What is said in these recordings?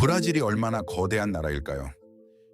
브라질이 얼마나 거대한 나라일까요?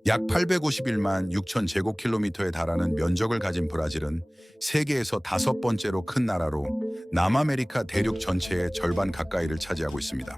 약 851만 6천 제곱킬로미터에 달하는 면적을 가진 브라질은 세계에서 다섯 번째로 큰 나라로 남아메리카 대륙 전체의 절반 가까이를 차지하고 있습니다.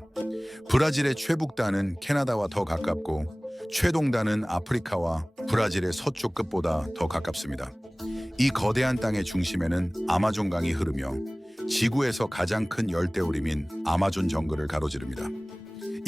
브라질의 최북단은 캐나다와 더 가깝고 최동단은 아프리카와 브라질의 서쪽 끝보다 더 가깝습니다. 이 거대한 땅의 중심에는 아마존강이 흐르며 지구에서 가장 큰 열대우림인 아마존 정글을 가로지릅니다.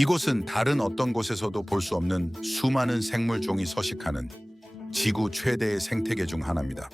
이곳은 다른 어떤 곳에서도 볼 수 없는 수많은 생물종이 서식하는 지구 최대의 생태계 중 하나입니다.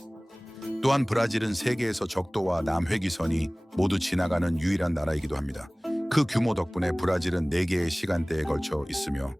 또한 브라질은 세계에서 적도와 남회기선이 모두 지나가는 유일한 나라이기도 합니다. 그 규모 덕분에 브라질은 4개의 시간대에 걸쳐 있으며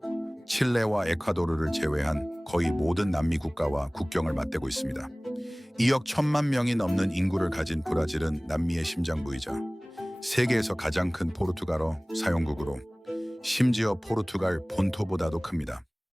칠레와 에콰도르를 제외한 거의 모든 남미 국가와 국경을 맞대고 있습니다. 2억 천만 명이 넘는 인구를 가진 브라질은 남미의 심장부이자 세계에서 가장 큰 포르투갈어 사용국으로 심지어 포르투갈 본토보다도 큽니다.